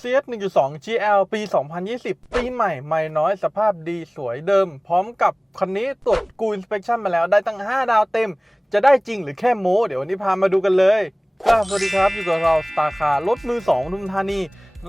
CS 1.2 GL ปี 2020 ปีใหม่ ไม่น้อยสภาพดีสวยเดิม พร้อมกับคันนี้ตรวจกูอินสเป t ชั่นมาแล้วได้ตั้ง 5 ดาวเต็ม จะได้จริงหรือแค่โม้ เดี๋ยววันนี้พามาดูกันเลยครับสวัสดีครับ อยู่กับเราสตาร์คารถมือ2ทุมธานี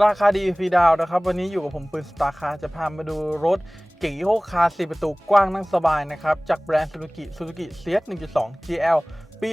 ราคาดีฟรีดาวนะครับ วันนี้อยู่กับผมปืนสตาร์คาจะพามาดูรถเก๋งยี่ห้อคาร์4ประตูกว้างนั่งสบายนะครับ จากแบรนด์ซูซูกิซูซูกิ CS 1.2 GL ปี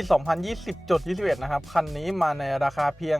2020.21 นะครับ คันนี้มาในราคาเพียง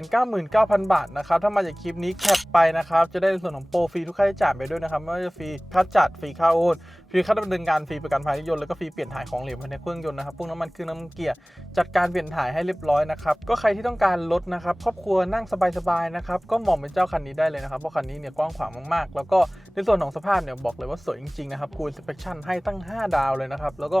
399,000 บาทนะครับ ถ้ามาจากคลิปนี้แคปไปนะครับ จะได้ในส่วนของโปรฟรีทุกค่าใช้จ่ายไปด้วยนะครับ ไม่ว่าจะฟรีค่าจัด ฟรีค่าโอน ฟรีค่าดำเนินการฟรีประกันภัยรถยนต์แล้วก็ฟรีเปลี่ยนถ่ายของเหลวภายในเครื่องยนต์นะครับพวกน้ำมันเครื่องน้ำมันเกียร์จัดการเปลี่ยนถ่ายให้เรียบร้อยนะครับก็ใครที่ต้องการรถนะครับครอบครัวนั่งสบายๆนะครับก็เหมาะเป็นเจ้าคันนี้ได้เลยนะครับเพราะคันนี้เนี่ยกว้างขวางมากๆ แล้วก็ในส่วนของสภาพเนี่ยบอกเลยว่าสวยจริงๆนะครับคูลสเปคชั่นให้ตั้ง 5 ดาวเลยนะครับแล้วก็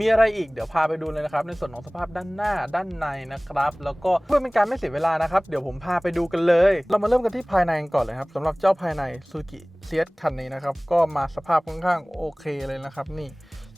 มีอะไรอีกเดี๋ยวพาไปดูเลยนะครับในส่วนของสภาพด้านหน้าด้านในนะครับแล้วก็เพื่อเป็นการไม่เสียเวลานะครับเดี๋ยวผมพาไปดูกันเลย เรามาเริ่มกันที่ภายในกันก่อนเลยครับสำหรับเจ้าภายในซูกิเซียสคันนี้นะครับก็มาสภาพค่อนข้างโอเคเลยนะครับ นี่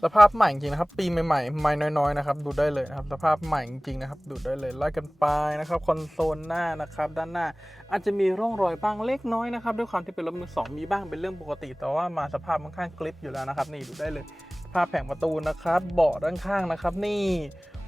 สภาพใหม่จริงนะครับ ปีใหม่ๆใหม่น้อยๆนะครับ ดูได้เลยนะครับ สภาพใหม่จริงนะครับ ดูได้เลยไล่กันไปนะครับคอนโซลหน้านะครับ ด้านหน้า อาจจะมีร่องรอยบ้างเล็กน้อยนะครับ ด้วยความที่เป็นรถมือสองมีบ้างเป็นเรื่องปกติ แต่ว่ามาสภาพค่อนข้างกริปอยู่แล้วนะครับ นี่ดูได้เลยสภาพแผงประตูนะครับเบาะด้านข้างนะครับ นี่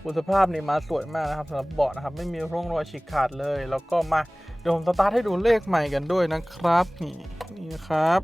อุยสภาพนี่มาสวยมากนะครับสำหรับเบาะนะครับ ไม่มีร่องรอยฉีกขาดเลย แล้วก็มาเดี๋ยวผมสตาร์ทให้ดูเลขใหม่กันด้วยนะครับ นี่นี่นะครับ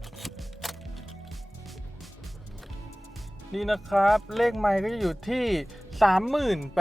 นี่นะครับ เลขไมล์ก็จะอยู่ที่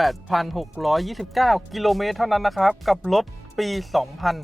38,629 กิโลเมตรเท่านั้นนะครับ กับรถปี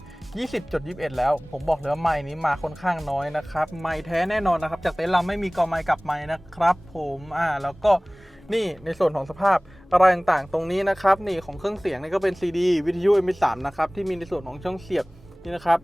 2020.21 แล้ว ผมบอกเลยว่าไมล์นี้มาค่อนข้างน้อยนะครับ ไมล์แท้แน่นอนนะครับ จากเต็นท์เราไม่มีกอไมล์กับไมล์นะครับผมอ่าแล้วก็นี่ในส่วนของสภาพอะไรต่างๆ ตรงนี้นะครับ นี่ของเครื่องเสียงนี่ก็เป็น CD วิทยุ MP3 นะครับ ที่มีในส่วนของช่องเสียบนี่นะครับ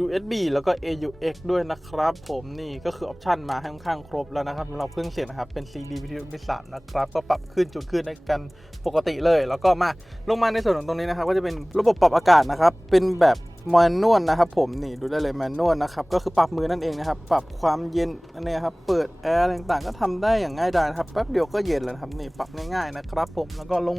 USB แล้วก็ AUX ด้วยนะครับผมนี่ก็คือออปชันมาให้ค่อนข้างครบแล้วนะครับสำหรับเครื่องเสียงนะครับ เป็น CD วิทยุ MP3 นะครับ ก็ปรับขึ้นจุดขึ้นได้กันปกติเลย แล้วก็มาลงมาในส่วนของตรงนี้นะครับ ก็จะเป็นระบบปรับอากาศนะครับ เป็นแบบ แมนนวลนะครับผมนี่ดูได้เลยแมนนวลนะครับก็คือปรับมือนั่นเองนะครับปรับความเย็นนนี้ครับเปิดแอร์ต่างๆ ก็ทำได้อย่างง่ายดายนะครับแป๊บเดียวก็เย็นแล้วครับนี่ปรับง่ายๆนะครับผมแล้วก็ลง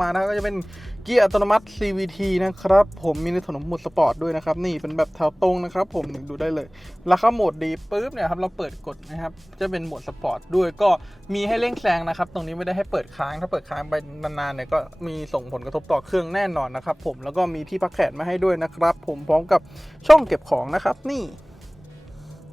มานะก็จะเป็นเกียร์อัตโนมัติ CVT นะครับผมมีในส่วนของโหมดสปอร์ตด้วยนะครับนี่เป็นแบบแถวตรงนะครับผมนี่ดูได้เลยแล้วเข้าโหมดดีปุ๊บเนี่ยครับเราเปิดกดนะครับจะเป็นโหมดสปอร์ตด้วยก็มีให้เร่งแซงนะครับตรงนี้ไม่ได้ให้เปิดค้างถ้าเปิดค้างไปนานๆเนี่ยก็มีส่งผลกระทบต่อเครื่องแน่นอนนะครับผมแล้วก็มีที่พักแขนมาให้ด้วยนะครับผมพร้อมกับช่องเก็บของนะครับ นี่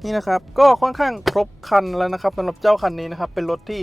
นี่นะครับ ก็ค่อนข้างครบคันแล้วนะครับสำหรับเจ้าคันนี้นะครับ เป็นรถที่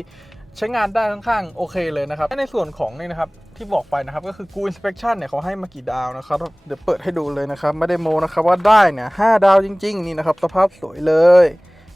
ใช้งานได้ค่อนข้างโอเคเลยนะครับในส่วนของนี่นะครับที่บอกไปนะครับก็คือ Good Inspection เนี่ยเขาให้มากี่ดาวนะครับ เดี๋ยวเปิดให้ดูเลยนะครับ ไม่ได้โมนะครับว่าได้เนี่ยห้าดาวจริง ๆ นี่นะครับ สภาพสวยเลย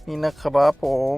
นี่นะครับผม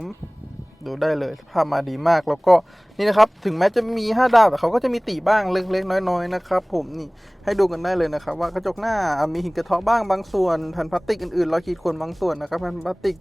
ดูได้เลยภาพมาดีมากแล้วก็นี่นะครับ ถึงแม้จะมี 5 ดาว แต่เขาก็จะมีติบ้างเล็กๆ น้อยๆนะครับผมนี่ให้ดูกันได้เลยนะครับ ว่ากระจกหน้ามีหินกระเทาะบ้างบางส่วนแผ่นพลาสติกอื่นๆรอยขีดข่วนบางส่วนนะครับแผ่นพลาสติก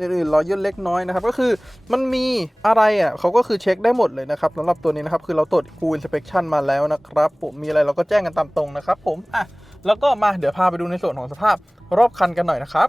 อื่นๆรอยย่นเล็กน้อยนะครับ ก็คือมันมีอะไรอะเขาก็คือเช็คได้หมดเลยนะครับสำหรับตัวนี้นะครับ คือเราตรวจ Cool Inspection มาแล้วนะครับผมมีอะไรเราก็แจ้งกันตามตรงนะครับผมอะแล้วก็มาเดี๋ยวพาไปดูในส่วนของสภาพรอบคันกันหน่อยนะครับ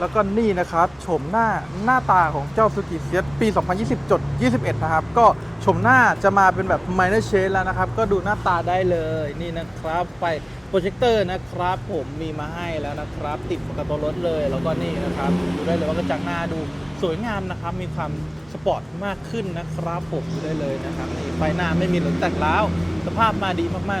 แล้วก็นี่นะครับโฉมหน้าหน้าตาของเจ้า Suzuki s ี t ปี 2020จด21 นะครับ ก็โฉมหน้าจะมาเป็นแบบ minor shade แล้วนะครับ ก็ดูหน้าตาได้เลยนี่นะครับไฟโปรเจคเตอร์นะครับ ผมมีมาให้แล้วนะครับ ติดกับตัวรถเลย แล้วก็นี่นะครับ ดูได้เลยว่ากระจังหน้าดูสวยงามนะครับ มีความสปอร์ตมากขึ้นนะครับผมดูได้เลยนะครับนี่ไฟหน้าไม่มีหลุมแตกแล้วสภาพมาดีมาก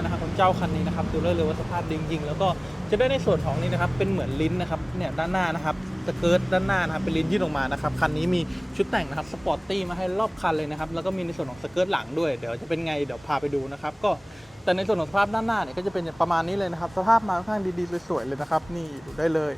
ๆนะครับของเจ้าคันนี้นะครับดูได้เลยว่าสภาพดีจริงๆแล้วก็ จะได้ในส่วนของนี้นะครับเป็นเหมือนลิ้นนะครับเนี่ยด้านหน้านะครับสเกิร์ตด้านหน้านะครับเป็นลิ้นยื่นออกมานะครับคันนี้มีชุดแต่งนะครับสปอร์ตตี้มาให้รอบคันเลยนะครับแล้วก็มีในส่วนของสเกิร์ตหลังด้วยเดี๋ยวจะเป็นไงเดี๋ยวพาไปดูนะครับก็แต่ในส่วนของสภาพด้านหน้าเนี่ยก็จะเป็นประมาณนี้เลยนะครับ สภาพมาค่อนข้างดีๆสวยๆเลยนะครับนี่ดูได้เลย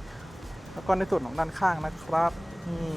แล้วก็ในส่วนของด้านข้างนะครับนี่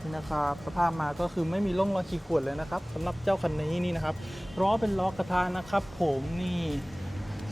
นี่นะครับ สภาพมาก็คือไม่มีร่องรอยขีดข่วนเลยนะครับสำหรับเจ้าคันนี้นี่นะครับล้อเป็นล้อกระทะนะครับ ผมนี่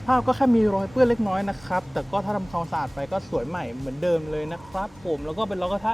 ภาพก็แค่มีรอยเปื้อนเล็กน้อยนะครับ แต่ก็ถ้าทำความสะอาดไปก็สวยใหม่เหมือนเดิมเลยนะครับ ผมแล้วก็เป็นล้อกระทะ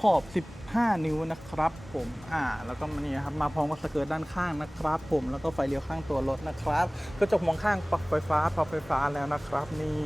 ขอบ 15 นิ้วนะครับ ผม อ่า แล้วก็มานี่นะครับ มาพร้อมกับสเกิร์ตด้านข้างนะครับ ผม แล้วก็ไฟเลี้ยวข้างตัวรถนะครับ กระจกมองข้างปรับไฟฟ้าปรับไฟฟ้าแล้วนะครับ นี่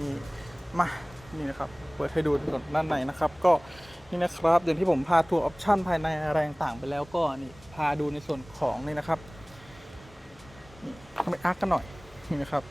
มา นี่นะครับ เปิดให้ดูส่วนด้านในนะครับ ก็นี่นะครับ อย่างที่ผมพาทัวร์ออปชั่นภายในอะไรต่างไปแล้วก็นี่ พาดูในส่วนของนี่นะครับนี่ไปอาร์กกันหน่อย นี่นะครับ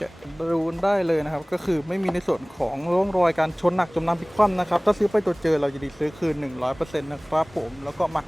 แกะดูได้เลยนะครับ ก็คือไม่มีในส่วนของร่องรอยการชนหนักจมน้ำพลิกคว่ำนะครับ ถ้าซื้อไปตัวเจอเราจะดีซื้อคืน 100%นะครับผมแล้วก็มา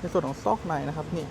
ในส่วนของซอกในนะครับนี่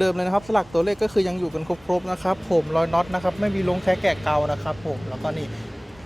เดิมๆเลยนะครับสลักตัวเลขก็คือยังอยู่กันครบๆนะครับ ผมรอยน็อตนะครับไม่มีลงแค่แกะเกานะครับ ผมแล้วก็นี่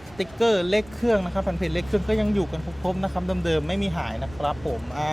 สติกเกอร์เลขเครื่องนะครับแผ่นเพจเลขเครื่องก็ยังอยู่กันครบๆนะครับเดิมๆไม่มีหายนะครับ ผมอ่า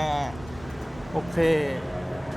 โอเค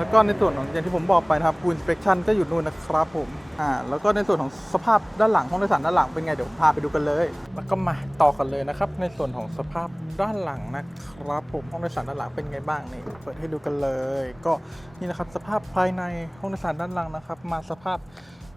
แล้วก็ในส่วนของอย่างที่ผมบอกไปนะครับ Full Inspection ก็อยู่นู่นนะครับผมอ่าแล้วก็ในส่วนของสภาพด้านหลังห้องโดยสารด้านหลังเป็นไงเดี๋ยวผมพาไปดูกันเลย แล้วก็มาต่อกันเลยนะครับ ในส่วนของสภาพด้านหลังนะครับผมห้องโดยสารด้านหลังเป็นไงบ้างนี่เปิดให้ดูกันเลย ก็นี่นะครับสภาพภายในห้องโดยสารด้านหลังนะครับ มาสภาพ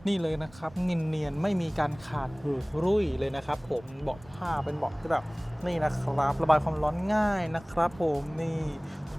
นี่เลยนะครับเนียนๆไม่มีการขาดหรือรุ่ยเลยนะครับ ผมเบาะผ้าเป็นเบาะที่แบบนี่นะครับ ระบายความร้อนง่ายนะครับ ผมนี่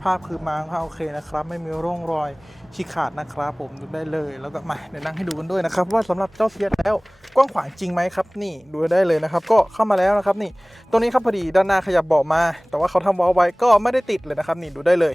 ภาพคือมาค่อนข้างโอเคนะครับ ไม่มีร่องรอยฉีกขาดนะครับ ผมดูได้เลยแล้วก็มาเดี๋ยวนั่งให้ดูกันด้วยนะครับ ว่าสำหรับเจ้าเซียสแล้วกว้างขวางจริงไหมครับ นี่ดูได้เลยนะครับ ก็เข้ามาแล้วนะครับ นี่ตรงนี้ครับพอดีด้านหน้าขยับเบาะมา แต่ว่าเขาทำวอลไว้ก็ไม่ได้ติดเลยนะครับ นี่ดูได้เลย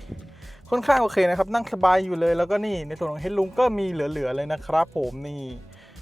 ค่อนข้างโอเคนะครับ นั่งสบายอยู่เลยแล้วก็นี่ในส่วนของเฮดลุงก็มีเหลือๆเลยนะครับ ผมนี่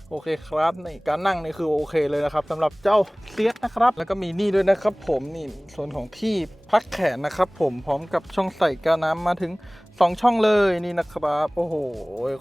โอเคครับนี่การนั่งนี่คือโอเคเลยนะครับสำหรับเจ้าเซียสนะครับ แล้วก็มีนี่ด้วยนะครับ ผมนี่ส่วนของที่พักแขนนะครับ ผมพร้อมกับช่องใส่แก้วน้ำมาถึง 2 ช่องเลยนี่นะครับโอ้โห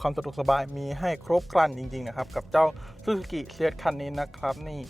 ความสะดวกสบายมีให้ครบครันจริง ๆ นะครับ กับเจ้าซูซูกิเซียสคันนี้นะครับ นี่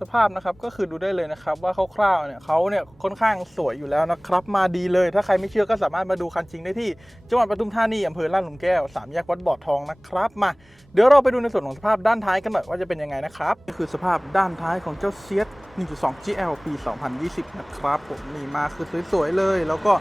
สภาพนะครับก็คือดูได้เลยนะครับว่าคร่าวๆเนี่ยเขาเนี่ยค่อนข้างสวยอยู่แล้วนะครับมาดีเลย ถ้าใครไม่เชื่อก็สามารถมาดูคันจริงได้ที่จังหวัดปทุมธานีอำเภอลาดหลุมแก้วสามแยกวัดบ่อทองนะครับมาเดี๋ยวเราไปดูในส่วนของสภาพด้านท้ายกันหน่อยว่าจะเป็นยังไงนะครับนี่คือสภาพด้านท้ายของเจ้าเซียส1.2 GL ปี 2020 นะครับผมนี่มาคือสวยๆเลย แล้วก็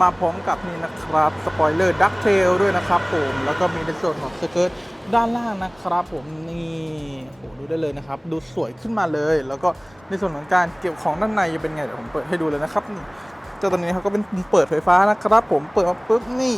มาพร้อมกับนี่นะครับสปอยเลอร์ดักเทลด้วยนะครับผมแล้วก็มีในส่วนของสเกิร์ตด้านล่างนะครับผมนี่ โหดูได้เลยนะครับ ดูสวยขึ้นมาเลย แล้วก็ในส่วนของการเก็บของด้านในจะเป็นไงเดี๋ยวผมเปิดให้ดูเลยนะครับนี่เจ้าตัวนี้เขาก็เป็นเปิดไฟฟ้านะครับผมเปิดมาปุ๊บนี่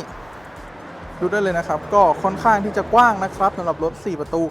ดูได้เลยนะครับ ก็ค่อนข้างที่จะกว้างนะครับสำหรับรถ 4 ประตู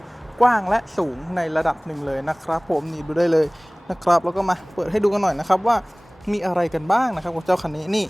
กว้างและสูงในระดับหนึ่งเลยนะครับ ผมนี่ดูได้เลยนะครับ แล้วก็มาเปิดให้ดูกันหน่อยนะครับว่ามีอะไรกันบ้างนะครับกับเจ้าคันนี้นี่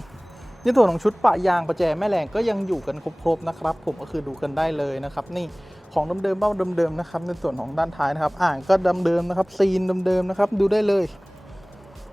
ในส่วนของชุดปะยางประแจแม่แรงก็ยังอยู่กันครบๆนะครับ ผมก็คือดูกันได้เลยนะครับ นี่ ของเดิมๆเบ้าเดิมๆนะครับ ในส่วนของด้านท้ายนะครับ อ่างก็เดิมๆนะครับ ซีนเดิมๆนะครับ ดูได้เลย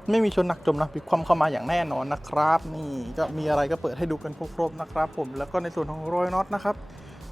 ไม่มีชนหนักจมนะพลิกความเข้ามาอย่างแน่นอนนะครับ นี่ก็มีอะไรก็เปิดให้ดูกันครบๆนะครับ ผมแล้วก็ในส่วนของรอยน็อตนะครับ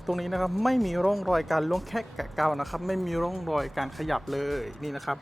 ตรงนี้นะครับไม่มีร่องรอยการล่วงแค่แกะเกานะครับ ไม่มีร่องรอยการขยับเลยนี่นะครับ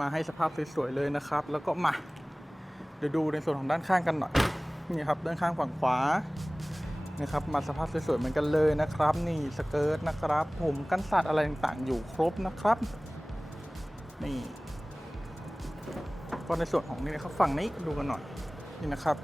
มาให้สภาพสวยๆเลยนะครับ แล้วก็มาเดี๋ยวดูในส่วนของด้านข้างกันหน่อยนี่ครับด้านข้างฝั่งขวา นะครับมาสภาพสวยๆเหมือนกันเลยนะครับ นี่สเกิร์ตนะครับ ผมกันสัตว์อะไรต่างๆ อยู่ครบนะครับ นี่ก็ในส่วนของนี่นะครับฝั่งนี้ดูกันหน่อยนี่นะครับ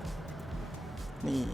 นี่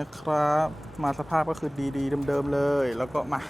นะครับ มาสภาพก็คือดีๆเดิมๆเลย แล้วก็มา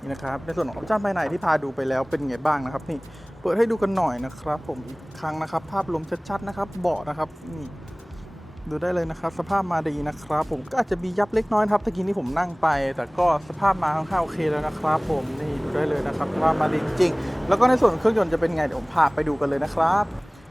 นี่นะครับในส่วนของออปชั่นภายในที่พาดูไปแล้วเป็นไงบ้างนะครับ นี่เปิดให้ดูกันหน่อยนะครับ ผมอีกครั้งนะครับ ภาพรวมชัดๆนะครับ เบาะนะครับนี่ ดูได้เลยนะครับ สภาพมาดีนะครับ ผมก็อาจจะมียับเล็กน้อยครับตะกี้นี้ผมนั่งไป แต่ก็สภาพมาค่อนข้างโอเคแล้วนะครับ ผมนี่ดูได้เลยนะครับสภาพมาดีจริงแล้วก็ในส่วนเครื่องยนต์จะเป็นไงเดี๋ยวผมพาไปดูกันเลยนะครับ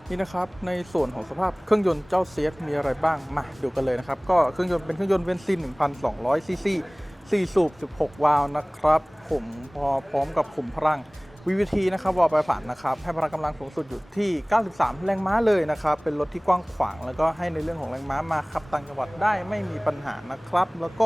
นี่นะครับในส่วนของสภาพเครื่องยนต์เจ้าเซียสมีอะไรบ้างมาดูกันเลยนะครับก็เครื่องยนต์เป็นเครื่องยนต์เบนซิน 1,200ซีซี4สูบ 16 วาล์วนะครับผมพอพร้อมกับขุมพลัง VVT นะครับวอลไปผ่านนะครับให้พลังกำลังสูงสุดอยู่ที่ 93 แรงม้าเลยนะครับ เป็นรถที่กว้างขวาง แล้วก็ให้ในเรื่องของแรงม้ามาขับต่างจังหวัดได้ไม่มีปัญหานะครับ แล้วก็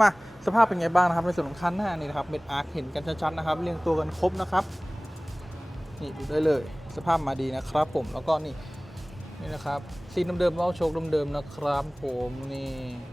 มาสภาพเป็นไงบ้างนะครับ ในส่วนของคันหน้านี่นะครับเม็ดอาร์คเห็นกันชัดๆนะครับเรียงตัวกันครบนะครับนี่ดูได้เลย สภาพมาดีนะครับผมแล้วก็นี่ นี่นะครับซีนเดิมๆเล้าโชคเดิมๆนะครับ ผมนี่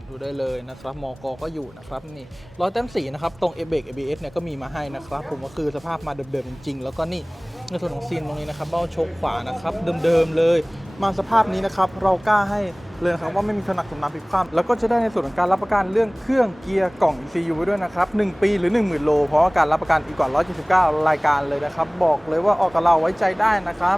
ดูได้เลยนะครับมอกก็อยู่นะครับนี่ร้อยแต้มสีนะครับตรงเอเบกเอเบเนี่ยก็มีมาให้นะครับ ผมก็คือสภาพมาเดิมๆจริงๆแล้วก็นี่ในส่วนของซีนตรงนี้นะครับเบ้าโชคขวานะครับเดิมๆเลย มาสภาพนี้นะครับเรากล้าให้เลยนะครับว่าไม่มีถนักสมน้ำพลิกคว่ำแล้วก็จะได้ในส่วนของการรับประกันเรื่องเครื่องเกียร์กล่อง ECU ไว้ด้วยนะครับ 1 ปีหรือ 10,000 โล เพราะว่าการรับประกันอีกกว่า 179 รายการเลยนะครับ บอกเลยว่าออกกับเราไว้ใจได้นะครับ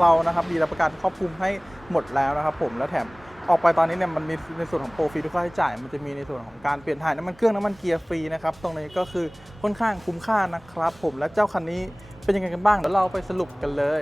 เรานะครับมีรับประกันครอบคลุมให้ หมดแล้วนะครับผมแล้วแถมออกไปตอนนี้เนี่ยมันมีในส่วนของโปรฟรีทุกค่าใช้จ่ายมันจะมีในส่วนของการเปลี่ยนถ่ายน้ำมันเครื่องน้ำมันเกียร์ฟรีนะครับตรงนี้ก็คือค่อนข้างคุ้มค่านะครับผมและเจ้าคันนี้เป็นยังไงกันบ้างเดี๋ยวเราไปสรุปกันเลย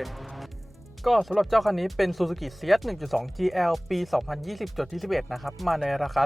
ก็สำหรับเจ้าคันนี้เป็น Suzuki CS 1.2 GL ปี 2020.21นะครับ มาในราคา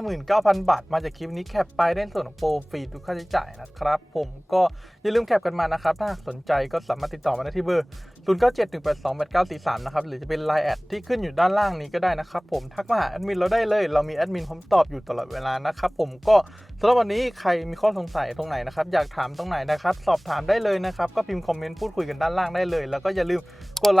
399,000 บาท มาจากคลิปนี้แคปไปได้ส่วนของโปรฟรีทุกค่าใช้จ่ายนะครับ ผมก็อย่าลืมแคปกันมานะครับ ถ้าสนใจก็สามารถติดต่อมาได้ที่เบอร์ 0971828943 นะครับ หรือจะเป็น Line แอดที่ขึ้นอยู่ด้านล่างนี้ก็ได้นะครับผมทักมาหาแอดมินเราได้เลย เรามีแอดมินพร้อมตอบอยู่ตลอดเวลานะครับผมก็สำหรับวันนี้ใครมีข้อสงสัยตรงไหนนะครับอยากถามตรงไหนนะครับสอบถามได้เลยนะครับก็พิมพ์คอมเมนต์พูดคุยกันด้านล่างได้เลย แล้วก็อย่าลืมกดไ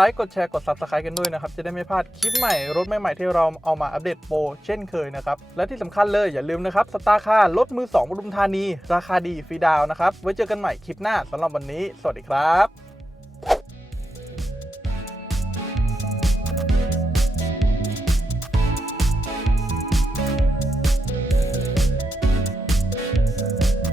ลค์กดแชร์กด Subscribe กันด้วยนะครับ จะได้ไม่พลาดคลิปใหม่ รถใหม่ๆที่เราเอามาอัปเดตโปรเช่นเคยนะครับ และที่สำคัญเลยอย่าลืมนะครับสตาร์คารถมือ2ปทุมธานี ราคาดีฟรีดาวน์นะครับ ไว้เจอกันใหม่คลิปหน้าสำหรับวันนี้ สวัสดีครับ